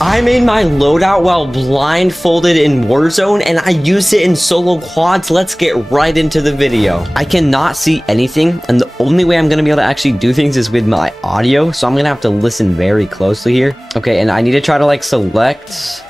I made my loadout while blindfolded in Warzone and I used it in solo quads. Let's get right into the video. I cannot see anything and the only way I'm going to be able to actually do things is with my audio. So I'm going to have to listen very closely here. Okay, and I need to try to like select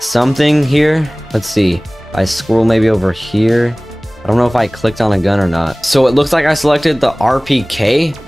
something here. Let's see. I scroll maybe over here. I don't know if I clicked on a gun or not. So it looks like I selected the RPK.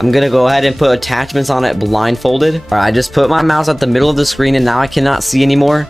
I'm gonna go ahead and put attachments on it blindfolded. All right, I just put my mouse at the middle of the screen and now I cannot see anymore.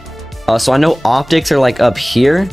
Uh, so I know optics are like up here.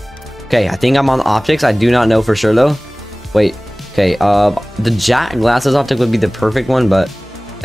Okay, I think I'm on optics. I do not know for sure though. Wait, okay, uh, the JAK Glassless optic would be the perfect one, but,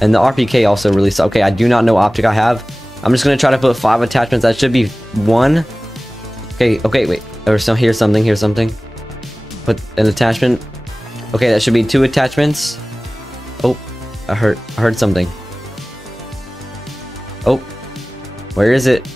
and the RPK also really, okay, I do not know optic I have. I'm just gonna try to put five attachments. That should be one. Okay, okay, wait, or so here's something, here's something. Put an attachment. Okay, that should be two attachments. I heard I heard something. Oh, where is it?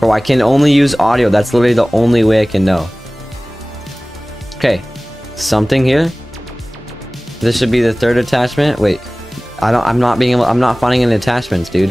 Bro, I can only use audio. That's literally the only way I can know. Okay, something here. This should be the third attachment. Wait, I don't. I'm not being able. I'm not finding any attachments, dude.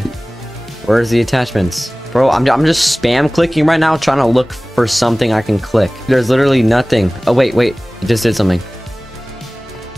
Where's the attachments? Bro, I'm, I'm just spam clicking right now, trying to look for something I can click. There's literally nothing. Oh, wait, wait. It just did something.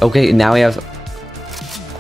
Okay, now we have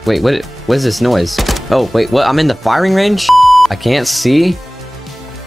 Wait, what? What is this noise? Oh, wait, what? I'm in the firing range? I can't see?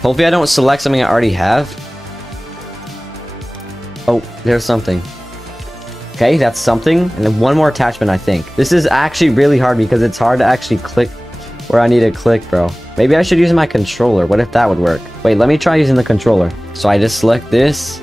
Hopefully I don't select something I already have. Oh, there's something. Okay, that's something. And then one more attachment, I think. This is actually really hard because it's hard to actually click where I need to click, bro. Maybe I should use my controller. What if that would work? Wait, let me try using the controller. So I just select this.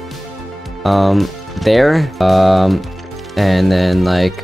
Um, there. Um, and then like,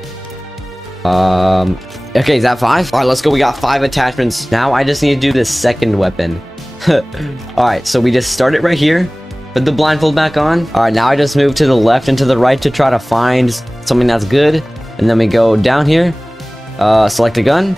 um, Okay, is that five? All right, let's go. We got five attachments. Now I just need to do this second weapon. All right, so we just start it right here. Put the blindfold back on. All right, now I just move to the left and to the right to try to find something that's good. And then we go down here, uh, select a gun.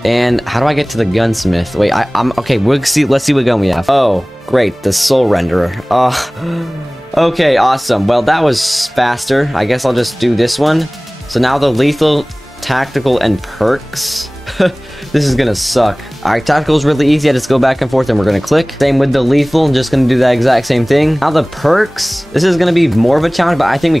And how do I get to the gunsmith? Wait, I, am okay. We'll see. Let's see what gun we have. Oh, great, the soul renderer. Uh, okay, awesome. Well, that was faster. I guess I'll just do this one. So now the lethal tactical, and perks. this is gonna suck. Alright, tactical is really easy. I just go back and forth and we're gonna click. Same with the lethal, I'm just gonna do that exact same thing. Now the perks, this is gonna be more of a challenge, but I think we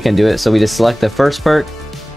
can do it. So we just select the first perk,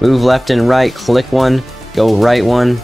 move left and right, click one, go right one,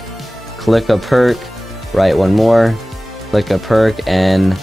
click a perk, right one more, click a perk, and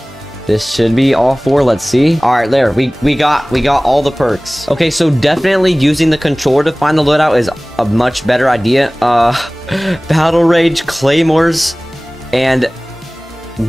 this should be all four. Let's see. All right, there. We we got we got all the perks. Okay, so definitely using the controller to find the loadout is a much better idea. Uh, Battle Rage, Claymores, and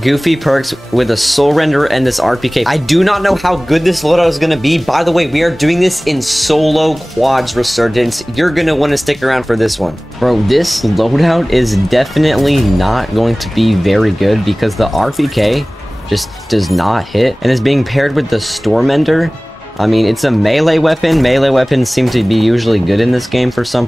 goofy perks with a soul render and this RPK. I do not know how good this loadout is going to be. By the way, we are doing this in solo quads resurgence. You're going to want to stick around for this one. Bro, this loadout is definitely not going to be very good because the RPK just does not hit and is being paired with the Stormender. I mean, it's a melee weapon. Melee weapons seem to be usually good in this game for some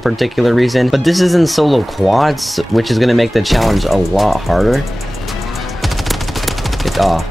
particular reason. But this is in solo quads, which is going to make the challenge a lot harder. Get off.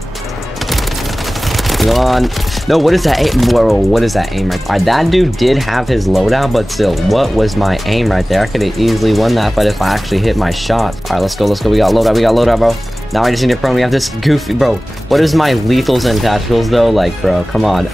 Come on. No, what is that aim? Whoa, what is that aim right there? that dude did have his loadout, but still, what was my aim right there? I could have easily won that, but if I actually hit my shot. All right, let's go, let's go. We got loadout, we got loadout, bro. Now I just need a prone. We have this goofy, bro. What is my lethals and tacticals though? Like, bro, come on.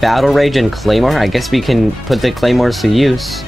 Battle Rage and Claymore. I guess we can put the Claymores to use.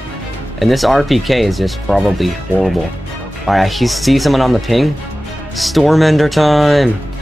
And this RPK is just probably horrible. Alright, he sees someone on the ping. Stormender time.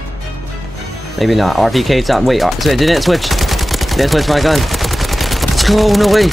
Maybe not. RPK time. Wait, uh, so it didn't switch. didn't switch my gun. Let's go. No way.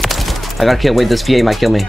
I gotta kill. Wait, this PA might kill me.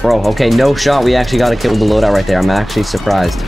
Bro, okay, no shot. We actually got a kill with the loadout right there. I'm actually surprised.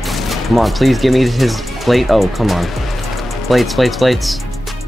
Come on, please give me his plate. Oh, come on. Plates, plates, plates.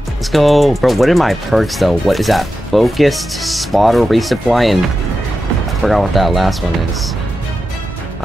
Let's go. Bro, what are my perks, though? What is that? Focused, spotter, resupply, and... I forgot what that last one is.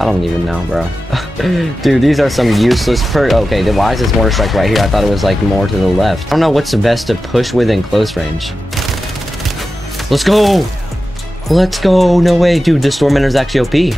I don't even know, bro. Dude, these are some useless perks. Okay, then why is this mortar strike right here? I thought it was, like, more to the left. I don't know what's the best to push with in close range. Let's go! Let's go! No way, dude, the is actually OP.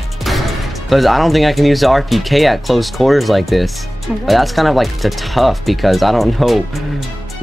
Because I don't think I can use the RPK at close quarters like this. Mm-hmm. But that's kind of like the tough because I don't know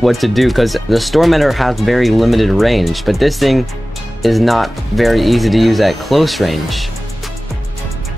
what to do because the Stormender has very limited range, but this thing is not very easy to use at close range.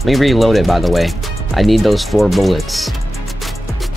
Let me reload it, by the way. I need those four bullets.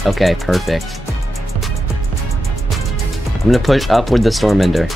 Okay, perfect. I'm gonna push up with the Stormender.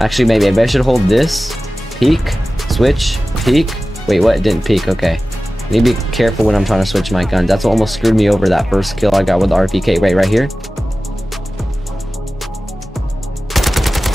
Actually, maybe, maybe I should hold this. Peek. Switch. Peek. Wait, what? It didn't peek. Okay. I need to be careful when I'm trying to switch my guns. That's what almost screwed me over that first kill I got with the RPK. Wait, right here.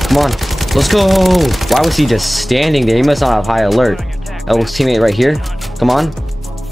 Come on. Let's go. Why was he just standing there? He must not have high alert. Oh, his teammate right here. Come on.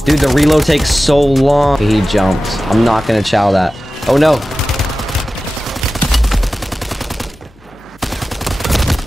Dude, the reload takes so long. He jumps. I'm not to chow that. Oh, no.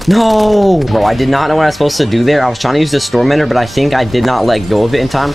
No! Bro, I did not know what I was supposed to do there. I was trying to use the storm Stormender, but I think I did not let go of it in time.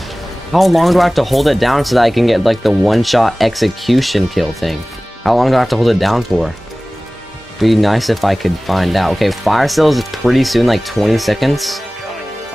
How long do I have to hold it down so that I can get, like, the one-shot execution kill thing? How long do I have to hold it down for? Be nice if I could find out. Okay, fire sales is pretty soon, like 20 seconds.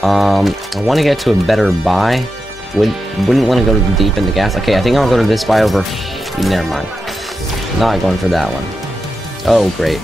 Um, I want to get to a better buy. Would, wouldn't want to go deep in the gas. Okay, I think I'll go to this buy over... Never mind. Not going for that one. Oh, great.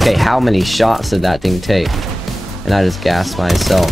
Okay, how many shots did that thing take? And I just gassed myself.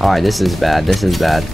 Alright, this is bad. This is bad.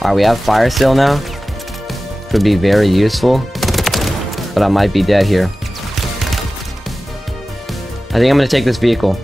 Alright, we have fire sale now. Could be very useful. But I might be dead here. I think I'm gonna take this vehicle.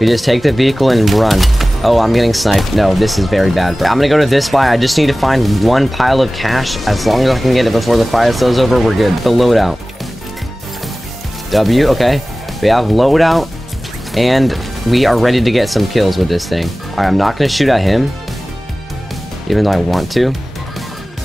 We just take the vehicle and run. Oh, I'm getting sniped. No, this is very bad. I'm gonna go to this buy. I just need to find one pile of cash. As long as I can get it before the fire sale's over, we're good. The loadout. W, okay. We have loadout, and we are ready to get some kills with this thing. Alright, I'm not gonna shoot at him. Even though I want to.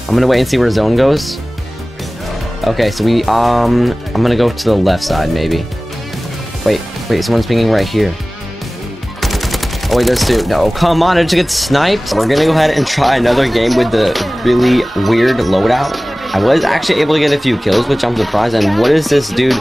I'm gonna wait and see where zone goes. Okay, so we, um, I'm gonna go to the left side, maybe. Wait, wait, someone's pinging right here. Oh wait, there's two. No, come on, I just get sniped. We're gonna go ahead and try another game with the really weird loadout. I was actually able to get a few kills, which I'm surprised. And what is this dude?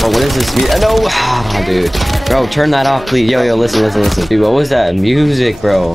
Oh, what is this? Uh, no, ah, dude. Bro, turn that off, please. Yo, yo, listen, listen, listen. Dude, what was that music, bro?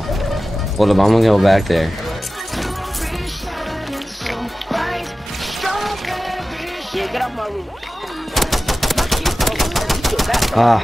Hold up, I'm gonna go back there. Ah.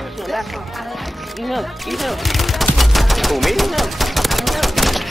You know, you know. Me?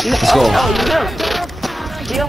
Let's go. Oh, you know. You.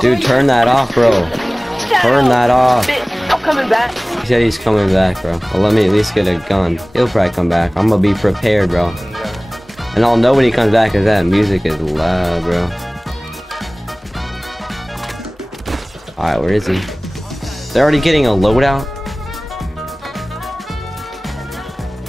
Dude, turn that off, bro. Turn that off. I'm coming back. He said he's coming back, bro. Well, let me at least get a gun. He'll probably come back. I'm gonna be prepared, bro. And I'll know when he comes back because that music is loud, bro. Alright, where is he? They're already getting a loadout?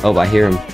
Oh, I hear him. Alright,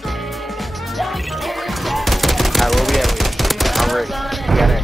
where we at? I'm ready. Got it.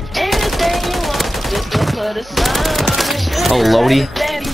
Oh, Lodi.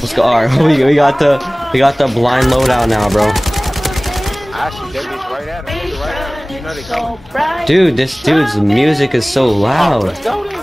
Let's go. Alright, we, we got the we got the blind loadout now, bro. I shoot that bitch right at him. Nigga, right at him. You know they coming. Dude, this dude's music is so loud. let's go then.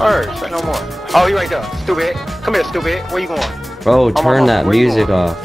Alright, say no more. Oh, you right there. Stupid. Come here, stupid. Where you going? Bro, turn that music off.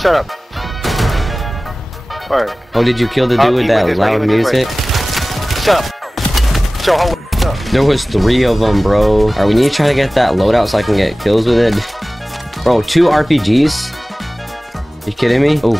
Shut up. Alright. Oh, did you kill the I'll dude with that loud music? Shut up. Show up. There was three of them, bro. Alright, we need to try to get that loadout so I can get kills with it. Bro, two RPGs? You kidding me? Oh,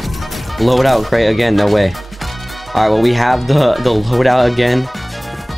loadout crate again. No way. Alright, well, we have the, the loadout again.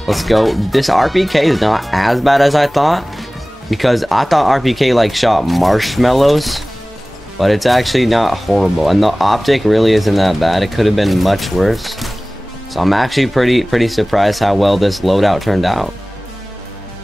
Let's go. This RPK is not as bad as I thought. Because I thought RPK, like, shot marshmallows. But it's actually not horrible. And the optic really isn't that bad. It could have been much worse. So I'm actually pretty pretty surprised how well this loadout turned out.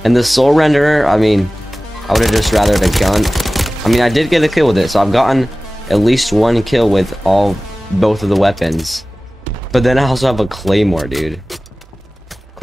And the soul renderer, I mean, I would have just rather the gun. I mean, I did get a kill with it, so I've gotten at least one kill with all both of the weapons. But then I also have a claymore, dude.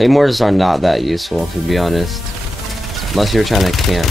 Claymores are not that useful, to be honest. Unless you're trying to camp.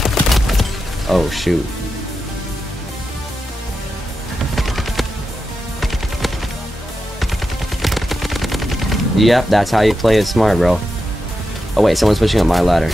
Oh, shoot. Yep, that's how you play it smart, bro. Oh wait, someone's pushing up my ladder.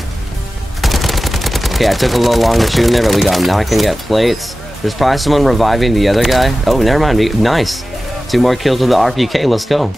Okay, I took a little long to shoot him there, but we got him. Now I can get plates. There's probably someone reviving the other guy. Oh, never mind. Nice. Two more kills with the RPK. Let's go.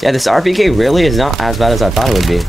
Yeah, this RPK really is not as bad as I thought it would be.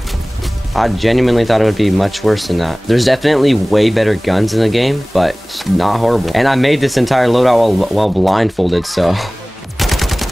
I genuinely thought it would be much worse than that. There's definitely way better guns in the game, but not horrible. And I made this entire loadout while, while blindfolded, so...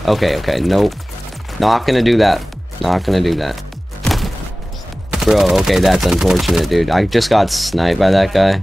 Okay, okay, nope. Not gonna do that. Not gonna do that. Bro, okay, that's unfortunate, dude. I just got sniped by that guy.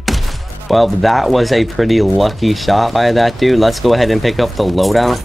Well, that was a pretty lucky shot by that dude. Let's go ahead and pick up the loadout.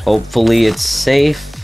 Hopefully it's safe.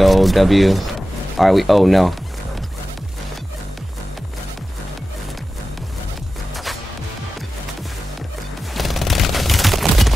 Let's go, W. Alright, we- oh no.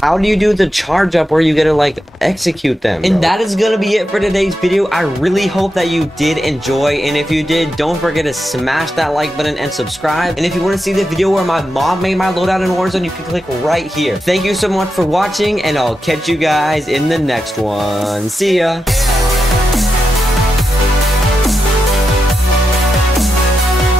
How do you do the charge up where you gotta like execute them? And bro? that is gonna be it for today's video. I really hope that you did enjoy. And if you did, don't forget to smash that like button and subscribe. And if you want to see the video where my mom made my loadout in Warzone, you can click right here. Thank you so much for watching, and I'll catch you guys in the next one. See ya.